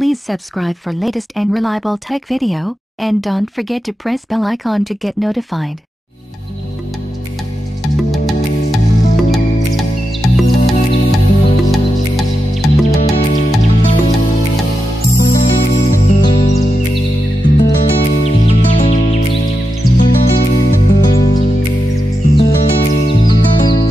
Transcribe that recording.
Please subscribe for latest and reliable tech video, and don't forget to press bell icon to get notified.